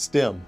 STEM.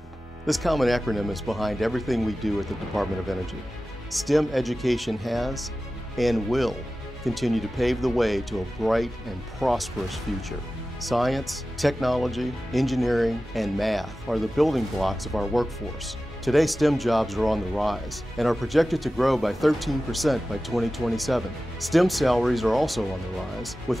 This common acronym is behind everything we do at the Department of Energy. STEM education has and will continue to pave the way to a bright and prosperous future. Science, technology, engineering, and math are the building blocks of our workforce. Today, STEM jobs are on the rise and are projected to grow by 13% by 2027. STEM salaries are also on the rise, with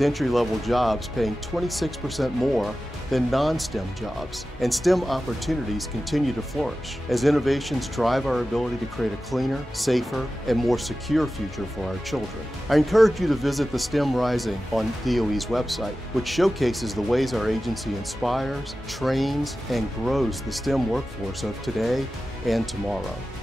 entry-level jobs paying 26% more than non-STEM jobs, and STEM opportunities continue to flourish as innovations drive our ability to create a cleaner, safer, and more secure future for our children. I encourage you to visit the STEM Rising on DOE's website, which showcases the ways our agency inspires, trains, and grows the STEM workforce of today and tomorrow.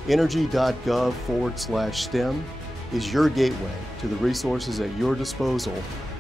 Energy.gov forward slash STEM is your gateway to the resources at your disposal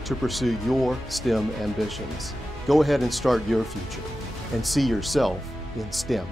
to pursue your STEM ambitions. Go ahead and start your future and see yourself in STEM.